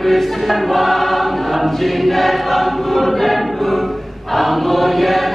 Christian one, come to the temple, temple, amor, yeah.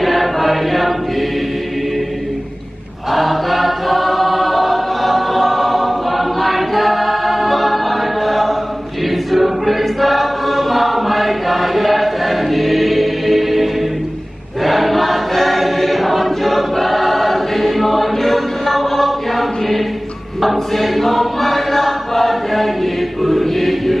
Ông xin ông mãi lắp ba đe nhị bự nhị dư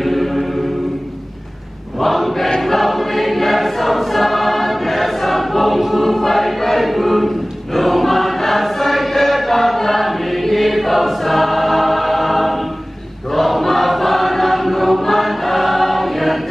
Hoàng đèn lâu đi nghe sâu xa Nghe xa bông khu phải cây bừng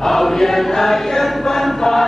Aurien, I am one